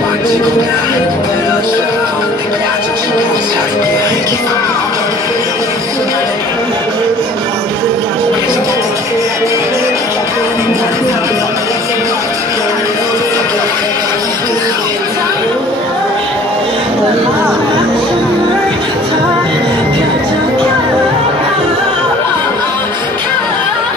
Watching now, when I shout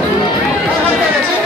はい、はい、はい、はい、